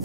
I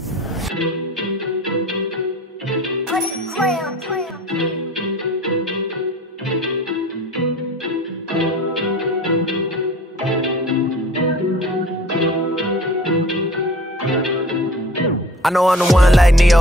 know I'm the one like Neo.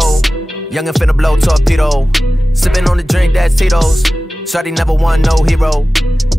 Young and finna blow torpedo. Sipping on the drink that's Tito's. Shorty never won no hero.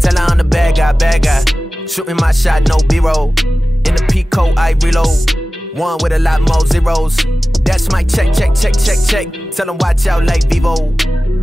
Tell her I'm the bad guy, bad guy. Shooting my shot, no B-roll. In the Pico, I reload. One with a lot more zeros. That's my check, check, check, check, check. Tell them watch out like Vivo.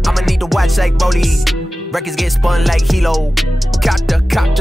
I'ma need to watch like Brody. Records get spun like Hilo. Copter, copter,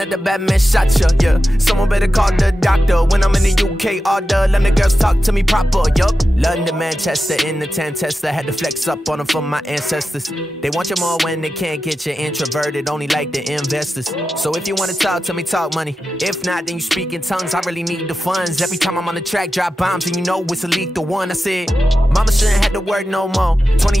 Batman shot ya, yeah. Someone better call the doctor. When I'm in the UK, all the London girls talk to me proper, yup. London, Manchester, in the 10 Tesla. Had to flex up on them for my ancestors. They want you more when they can't get you introverted, only like the investors. So if you wanna talk to me, talk money. If not, then you speak in tongues. I really need the funds. Every time I'm on the track, drop bombs, and you know it's a leak. The one I said, Mama shouldn't have to work no more. 20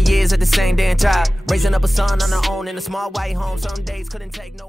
years at the same damn job. Raising up a son on her own in a small white home. Some days couldn't take no.